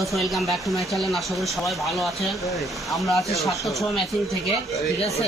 Viewers welcome back to my channel আশা করি সবাই ভালো আছেন। আমরা আছি সাতশো ছ ম্যাচিং থেকে, ঠিক আছে?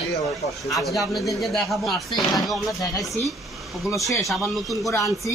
আজকে আপনাদেরকে দেখাবো আসছে, এর আগে আমরা দেখাইছি। ওগুলো শেষ, আবার নতুন করে আনছি।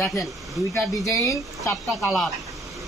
দেখেন, দুইটা ডিজাইন চারটা কালার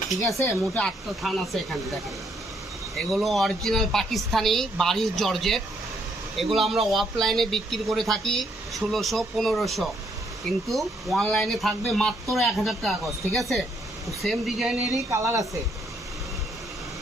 ঠিক আছে? মোটে আটটা থান আছে এখানে, দেখেন। এগুলো অরিজিনাল পাকিস্তানি বাড়ির জর্জেট। এগুলো আমরা অফলাইনে বিক্রি করে থাকি ষোলোশো, পনেরোশো। কিন্তু অনলাইনে থাকবে মাত্র এক হাজার টাকা ঠিক আছে? তো সেম ডিজাইনেরই কালার আছে।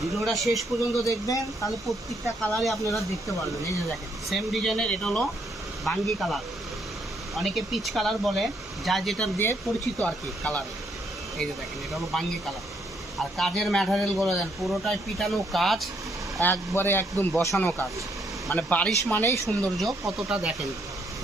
ভিডিওটা শেষ পর্যন্ত দেখবেন, তাহলে প্রত্যেকটা কালারই আপনারা দেখতে পারবেন। এই যে দেখেন সেম ডিজাইনের এটা হলো বাঙ্গি কালার অনেকে পিচ কালার বলে, যা যেটা দিয়ে পরিচিত আর কি কালার এই যে দেখেন, এটা হলো বাঙ্গি কালার আর কাজের ম্যাটেরিয়াল বলে দেন, পুরোটাই পিটানো কাজ, একবারে একদম বসানো কাজ। মানে বারিশ মানেই সৌন্দর্য, কতটা দেখেন?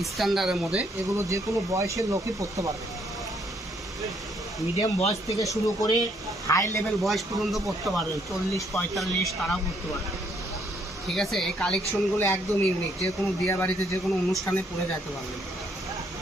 স্ট্যান্ডার্ডের মধ্যে, এগুলো যে কোনো বয়সের লোকই পড়তে পারবে মিডিয়াম বয়স থেকে শুরু করে হাই লেভেল বয়স পর্যন্ত পড়তে পারবেন চল্লিশ, পঁয়তাল্লিশ তারাও পড়তে পারবে। ঠিক আছে? এই কালেকশনগুলো একদম ইউনিক যে কোনো বিয়ে বাড়িতে, যে কোনো অনুষ্ঠানে পরে যেতে পারবেন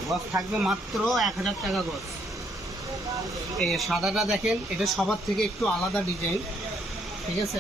গছ থাকবে মাত্র এক হাজার টাকা গছ এই সাদাটা দেখেন, এটা সবার থেকে একটু আলাদা ডিজাইন ঠিক আছে?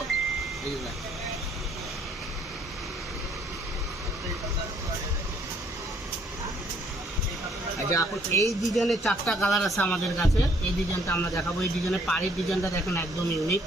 যে দেখেন। এই ডিজাইনের চারটা কালার আছে আমাদের কাছে। এই ডিজাইনটা আমরা দেখাবো। এই ডিজাইনের পাড়ের ডিজাইনটা দেখেন, একদম ইউনিক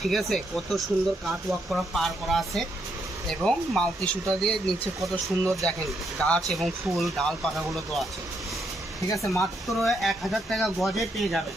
ঠিক আছে? কত সুন্দর কাট ওয়ার্ক করা, পার করা আছে। এবং মালতি সুতা দিয়ে নিচে কত সুন্দর দেখেন, গাছ এবং ফুল, ডাল পাতাগুলো তো আছে। ঠিক আছে? মাত্র এক হাজার টাকা গজে পেয়ে যাবে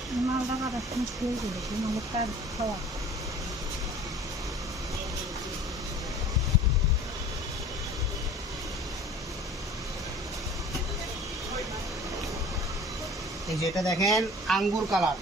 এই যেটা দেখেন আঙ্গুর কালার।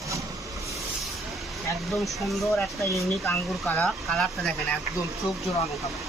একদম সুন্দর একটা ইউনিক আঙ্গুর কালার। কালারটা দেখেন একদম চোখ জোড়ানো কালার।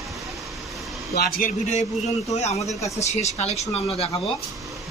তো আজকের ভিডিও এই পর্যন্তই। আমাদের কাছে শেষ কালেকশন আমরা দেখাবো।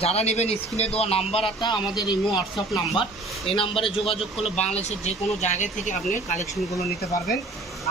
যারা নেবেন স্ক্রিনে দেওয়া নাম্বার একটা আমাদের ইমো হোয়াটসঅ্যাপ নাম্বার। এই নাম্বারে যোগাযোগ করলে বাংলাদেশের যে কোনো জায়গা থেকে আপনি কালেকশনগুলো নিতে পারবেন।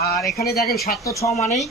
আর এখানে দেখেন সাতশো ছ মানেই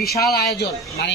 বিশাল আয়োজন। মানে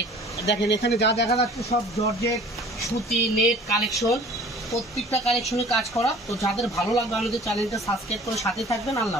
দেখেন এখানে যা দেখা যাচ্ছে সব জর্জেট, সুতি, নেট কালেকশন প্রত্যেকটা কালেকশনে কাজ করা তো যাদের ভালো লাগবে আমাদের চ্যানেলটা সাবস্ক্রাইব করে সাথে থাকবেন আল্লাহ।